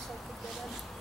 so forgiven.